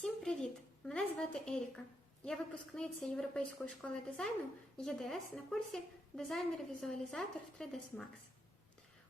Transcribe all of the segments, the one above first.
Всім привіт! Мене звати Еріка. Я випускниця Європейської школи дизайну ЄДС на курсі дизайнер-візуалізатор в 3ds Max.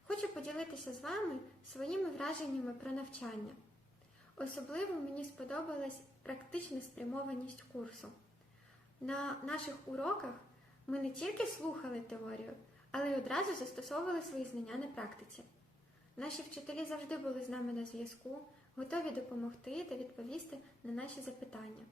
Хочу поділитися з вами своїми враженнями про навчання. Особливо мені сподобалась практична спрямованість курсу. На наших уроках ми не тільки слухали теорію, але й одразу застосовували свої знання на практиці. Наші вчителі завжди були з нами на зв'язку, готові допомогти та відповісти на наші запитання.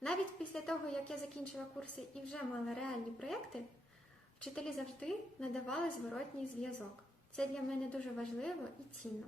Навіть після того, як я закінчила курси і вже мала реальні проєкти, вчителі завжди надавали зворотній зв'язок. Це для мене дуже важливо і цінно.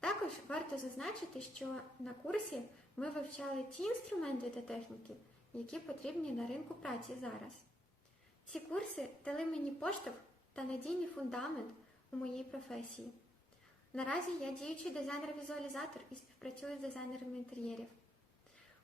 Також варто зазначити, що на курсі ми вивчали ті інструменти та техніки, які потрібні на ринку праці зараз. Ці курси дали мені поштовх та надійний фундамент у моїй професії. Наразі я діючий дизайнер-візуалізатор і співпрацюю з дизайнерами інтер'єрів.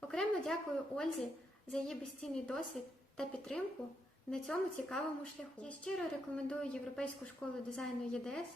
Окремо дякую Ользі за її безцінний досвід та підтримку на цьому цікавому шляху. Я щиро рекомендую Європейську школу дизайну ЄДС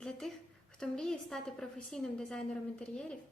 для тих, хто мріє стати професійним дизайнером інтер'єрів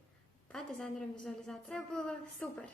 та дизайнером візуалізатора. Це було супер!